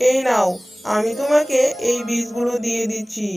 এই নাও আমি তোমাকে এই বীজগুলো দিয়ে দিচ্ছি।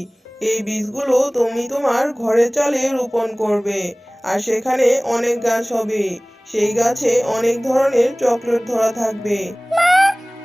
এই বীজগুলো তুমি তোমার ঘরের চালে রোপণ করবে আর সেখানে অনেক গাছ হবে। সেই গাছে অনেক ধরনের চকলেট ধরা থাকবে। মা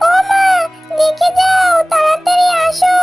ও মা দেখে যাও তাড়াতাড়ি আসো।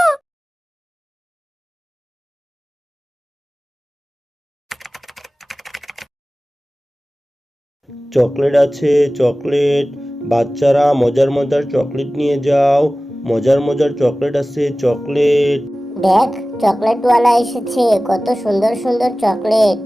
চকলেট আছে চকলেট। বাচ্চারা মজার মজার চকলেট নিয়ে যাও। মজার মজার চকলেট আছে চকলেট। দেখ চকলেটওয়ালা এসেছে কত সুন্দর সুন্দর চকলেট।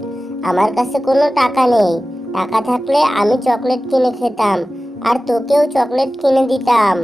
আমার কাছে কোনো টাকা নেই। টাকা থাকলে আমি চকলেট কিনে খেতাম আর তোকেও চকলেট কিনে দিতাম।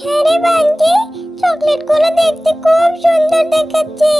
হ্যাঁ রে বান্টি চকলেটগুলো দেখতে খুব সুন্দর দেখাচ্ছে।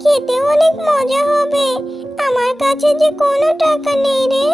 খেতে অনেক মজা হবে। আমার কাছে যে কোনো টাকা নেই রে।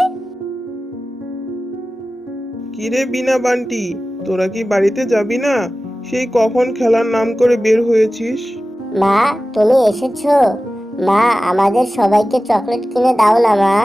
কিরে বিনা বান্টি তোরা কি বাড়িতে যাবি না? সেই কখন খেলার নাম করে বের হয়েছিস? মা তুমি এসেছ? মা আমাদের সবাইকে চকলেট কিনে দাও না মা।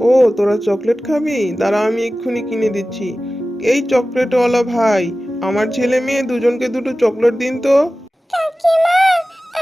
ও তোরা চকলেট খাবি? দাঁড়া আমি এক্ষুনি কিনে দিচ্ছি। এই চকলেটওয়ালা ভাই আমার ছেলে মেয়ে দুজনকে দুটো চকলেট দিন তো। কাকিমা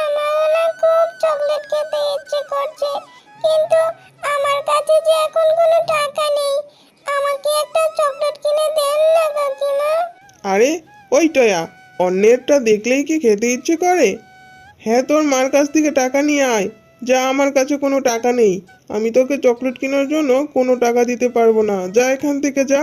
আমারও না খুব চকলেট খেতে ইচ্ছে করছে। কিন্তু আমার কাছে যে এখন কোনো টাকা নেই আমাকে একটা চকলেট কিনে দেন না কাকিমা। আরে ওই টয়া অন্যেরটা দেখলেই কি খেতে ইচ্ছে করে? হ্যাঁ তোর মার কাছ থেকে টাকা নিয়ে আয়। যা আমার কাছে কোনো টাকা নেই। আমি তোকে চকলেট কেনার জন্য কোনো টাকা দিতে পারব না। যা এখান থেকে যা।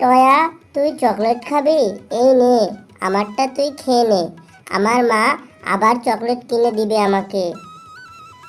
টয়া তুই চকলেট খাবি? এই নে আমারটা তুই খেয়ে নে। আমার মা আবার চকলেট কিনে দিবে আমাকে।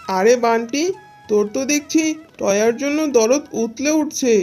আরে বান্টি তোর তো দেখছি টয়ার জন্য দরদ উতলে উঠছে।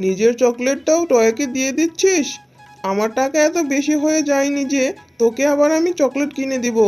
নিজের চকলেটটাও টয়াকে দিয়ে দিচ্ছিস? আমার টাকা এত বেশি হয়ে যায়নি যে তোকে আবার আমি চকলেট কিনে দিব।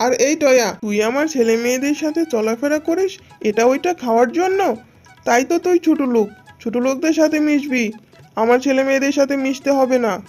আর এই টয়া, তুই আমার ছেলে মেয়েদের সাথে চলাফেরা করিস, এটা ওইটা খাওয়ার জন্য? তাই তো তুই ছোটো লোক, ছোটো লোকদের সাথে মিশবি। আমার ছেলে মেয়েদের সাথে মিশতে হবে না।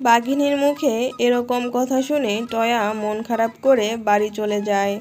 বাঘিনীর মুখে এরকম কথা শুনে টয়া মন খারাপ করে বাড়ি চলে যায়।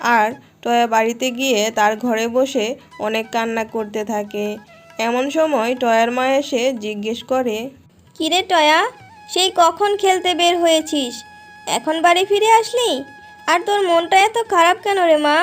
আর টয়া বাড়িতে গিয়ে তার ঘরে বসে অনেক কান্না করতে থাকে। এমন সময় টয়ার মা এসে জিজ্ঞেস করে কিরে টয়া, সেই কখন খেলতে বের হয়েছিস? এখন বাড়ি ফিরে আসলি? আর তোর মনটা এত খারাপ কেন রে মা?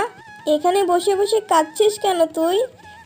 এখানে বসে বসে কাঁদছিস কেন তুই?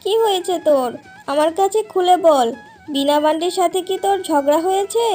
কি হয়েছে তোর? আমার কাছে খুলে বল, বিনা বান্ডির সাথে কি তোর ঝগড়া হয়েছে?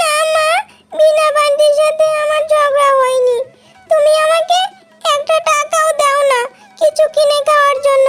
না মা, বিনা বান্ডির সাথে আমার ঝগড়া হয়নি। তুমি আমাকে একটা টাকাও দাও না কিছু কিনে খাওয়ার জন্য।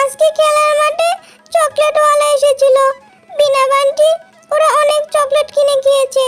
আজকে খেলার মাঠে চকলেটওয়ালা এসেছিল। বিনা বান্টি ওরা অনেক চকলেট কিনে গিয়েছে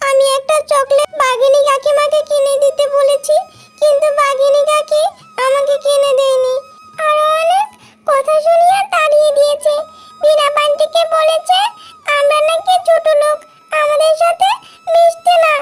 আমি একটা চকলেট বাঘিনী কাকিমাকে কিনে দিতে বলেছি, কিন্তু বাঘিনী কাকি আমাকে কিনে দেয়নি। আরও অনেক কথা শুনিয়ে তাড়িয়ে দিয়েছে। বিনা বান্টিকে বলেছে, আমরা নাকি ছোট লোক, আমাদের সাথে মিশতে না।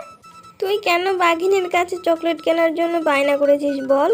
তুই কেন বাঘিনীর কাছে চকলেট কেনার জন্য বায়না করেছিস বল?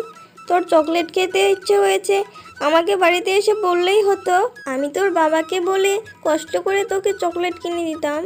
তোর চকলেট খেতে ইচ্ছে হয়েছে আমাকে বাড়িতে এসে বললেই হতো আমি তোর বাবাকে বলে কষ্ট করে তোকে চকলেট কিনে দিতাম।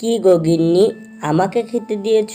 কি গো গিন্নি আমাকে খেতে দিয়েছ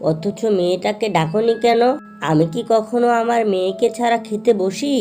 অথচ মেয়েটাকে ডাকনি কেন? আমি কি কখনো আমার মেয়েকে ছাড়া খেতে বসি?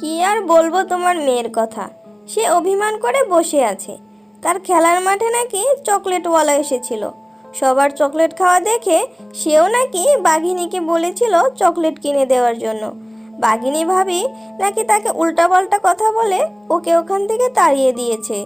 কি আর বলব তোমার মেয়ের কথা? সে অভিমান করে বসে আছে। তার খেলার মাঠে নাকি চকলেটওয়ালা এসেছিল। সবার চকলেট খাওয়া দেখে সেও নাকি বাঘিনীকে বলেছিল চকলেট কিনে দেওয়ার জন্য। বাঘিনী ভাবি নাকি তাকে উল্টাপাল্টা কথা বলে ওকে ওখান থেকে তাড়িয়ে দিয়েছে।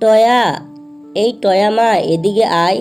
টয়া, এই টয়া মা, এদিকে আয়।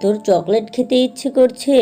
তোর চকলেট খেতে ইচ্ছে করছে?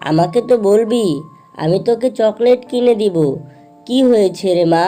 আমাকে তো বলবি, আমি তোকে চকলেট কিনে দিব। কি হয়েছে রে মা?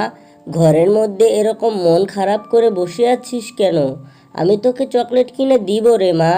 ঘরের মধ্যে এরকম মন খারাপ করে বসে আছিস কেন? আমি তোকে চকলেট কিনে দিব রে মা।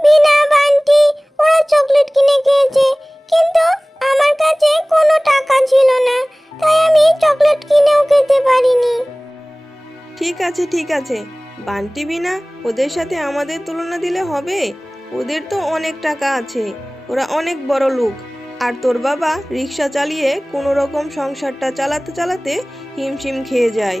ঠিক আছে। বান্টি বিনা, ওদের সাথে আমাদের তুলনা দিলে হবে? ওদের তো অনেক টাকা আছে, ওরা অনেক বড় লোক। আর তোর বাবা রিক্সা চালিয়ে কোনো রকম সংসারটা চালাতে চালাতে হিমশিম খেয়ে যায়।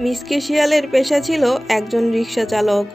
মিসকে শিয়ালের পেশা ছিল একজন রিক্সা চালক।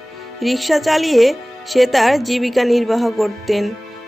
রিক্সা চালিয়ে সে তার জীবিকা নির্বাহ করতেন।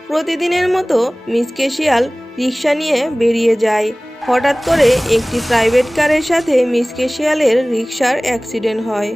প্রতিদিনের মতো মিসকে শিয়াল রিক্সা নিয়ে বেরিয়ে যায়। হঠাৎ করে একটি প্রাইভেট কারের সাথে মিসকে শিয়ালের রিক্সার অ্যাক্সিডেন্ট হয়।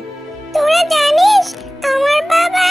তোরা জানিস, আমার বাবা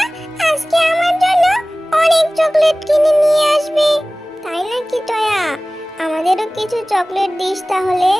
আজকে আমার জন্য অনেক চকলেট কিনে নিয়ে আসবে। তাই নাকি টয়া? আমাদেরও কিছু চকলেট দিস তাহলে।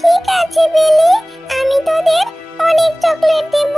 ঠিক আছে, বেলি, আমি তোদের অনেক চকলেট দেব।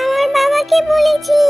আমার বাবাকে বলেছি,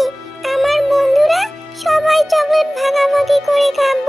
আমার বন্ধুরা সবাই চকলেট ভাগাভাগি করে খাব।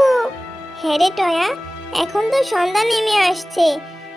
হ্যাঁ রে টয়া এখন তো সন্ধ্যা নেমে আসছে।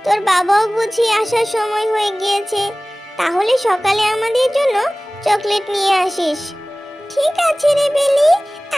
তোর বাবাও বুঝি আসার সময় হয়ে গিয়েছে। তাহলে সকালে আমাদের জন্য চকলেট নিয়ে আসিস। ঠিক আছে রে বেলি,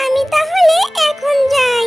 আমি তাহলে এখন যাই।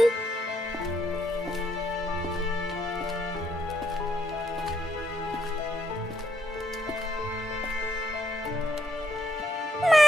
মা,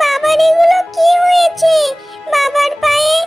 বাবার এগুলো কি হয়েছে? বাবার পায়ে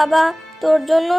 বাবা তোর জন্য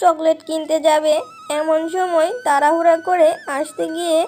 চকলেট কিনতে যাবে। এমন সময় তাড়াহুড়া করে আসতে গিয়ে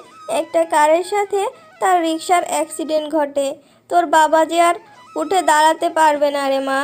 একটা কারের সাথে তার রিক্সার অ্যাক্সিডেন্ট ঘটে। তোর বাবা যে আর উঠে দাঁড়াতে পারবে না রে মা।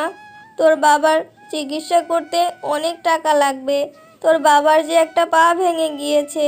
তোর বাবার চিকিৎসা করতে অনেক টাকা লাগবে। তোর বাবার যে একটা পা ভেঙে গিয়েছে,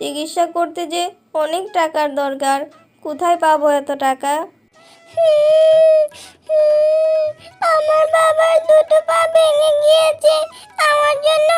চিকিৎসা করতে যে অনেক টাকার দরকার। কোথায় পাবো এত টাকা? গিয়েছে আমার জন্য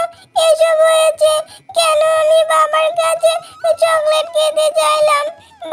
এসব হয়েছে। কেন আমি বাবার কাছে চকলেট খেতে চাইলাম?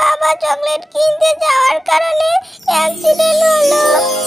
বাবা চকলেট কিনতে যাওয়ার কারণে অ্যাক্সিডেন্ট হলো।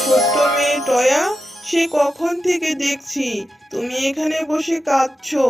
ছোট্ট মেয়ে টয়া, সে কখন থেকে দেখছি? তুমি এখানে বসে কাঁদছো।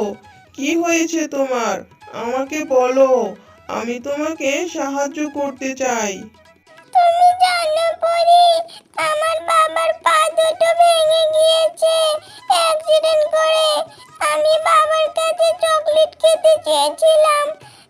কি হয়েছে তোমার? আমাকে বলো, আমি তোমাকে সাহায্য করতে চাই। তুমি জানো আমার বাবার পা দুটো ভেঙে গিয়েছে। অ্যাক্সিডেন্ট করে আমি বাবার কাছে চকলেট খেতে চেয়েছিলাম।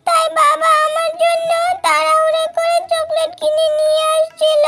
তাই বাবা আমার জন্য তাড়াহুড়ো করে চকলেট কিনে নিয়ে আসছিল।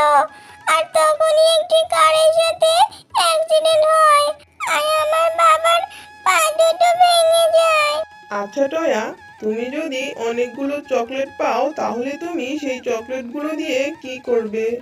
আর তখনই একটি কারের সাথে অ্যাক্সিডেন্ট হয়। আর আমার বাবার পা দুটো ভেঙে যায়। আচ্ছা টয়া। তুমি যদি অনেকগুলো চকলেট পাও তাহলে তুমি সেই চকলেটগুলো দিয়ে কি করবে?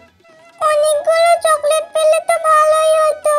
অনেকগুলো চকলেট পেলে তো ভালোই হতো।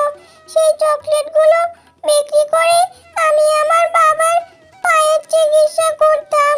সেই চকলেটগুলো বিক্রি করে আমি আমার বাবার পায়ের চিকিৎসা করতাম।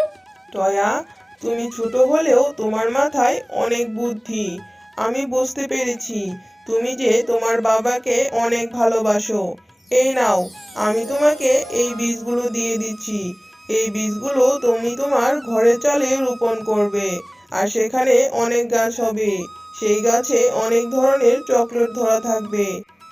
টয়া তুমি ছোট হলেও তোমার মাথায় অনেক বুদ্ধি। আমি বুঝতে পেরেছি। তুমি যে তোমার বাবাকে অনেক ভালোবাসো। এই নাও আমি তোমাকে এই বীজগুলো দিয়ে দিচ্ছি। এই বীজগুলো তুমি তোমার ঘরের চলে রোপণ করবে। আর সেখানে অনেক গাছ হবে। সেই গাছে অনেক ধরনের চকলেট ধরা থাকবে।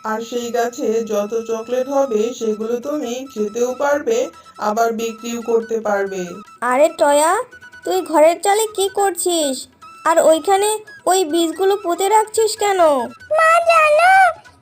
আর সেই গাছে যত চকলেট হবে সেগুলো তুমি খেতেও পারবে আবার বিক্রিও করতে পারবে। আরে টয়া তুই ঘরের চালে কি করছিস? আর ওইখানে ওই বীজগুলো পুঁতে রাখছিস কেন? মা জানো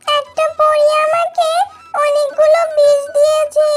একটা পরী আমাকে অনেকগুলো বীজ দিয়েছে।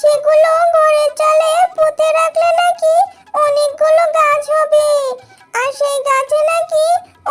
সেগুলো ঘরের চালে পুঁতে রাখলে নাকি অনেকগুলো গাছ হবে। আর সেই গাছে নাকি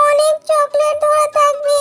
অনেক চকলেট ধরা থাকবে।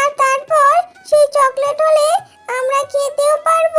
আর তারপর সেই চকলেট হলে আমরা খেতেও পারব,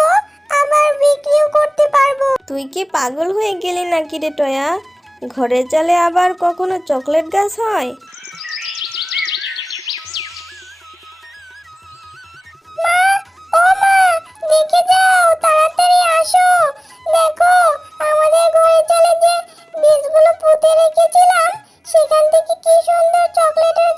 আবার বিক্রিও করতে পারব। তুই কি পাগল হয়ে গেলি নাকি রে টয়া? ঘরের চালে আবার কখনো চকলেট গাছ হয়?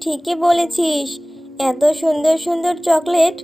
ঠিকই বলেছিস। এত সুন্দর সুন্দর চকলেট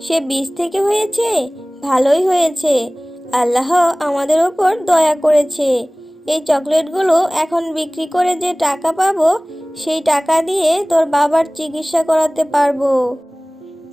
সে বীজ থেকে হয়েছে? ভালোই হয়েছে। আল্লাহ আমাদের ওপর দয়া করেছে। এই চকলেটগুলো এখন বিক্রি করে যে টাকা পাবো সেই টাকা দিয়ে তোর বাবার চিকিৎসা করাতে পারব।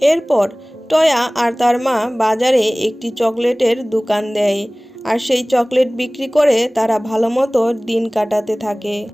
এরপর টয়া আর তার মা বাজারে একটি চকলেটের দোকান দেয়। আর সেই চকলেট বিক্রি করে তারা ভালো মতো দিন কাটাতে থাকে।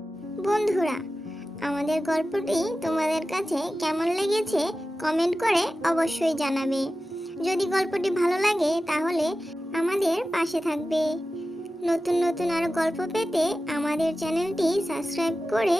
বন্ধুরা আমাদের গল্পটি তোমাদের কাছে কেমন লেগেছে কমেন্ট করে অবশ্যই জানাবে। যদি গল্পটি ভালো লাগে তাহলে আমাদের পাশে থাকবে। নতুন নতুন আর গল্প পেতে আমাদের চ্যানেলটি সাবস্ক্রাইব করে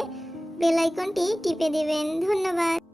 বেলাইকনটি টিপে দেবেন। ধন্যবাদ।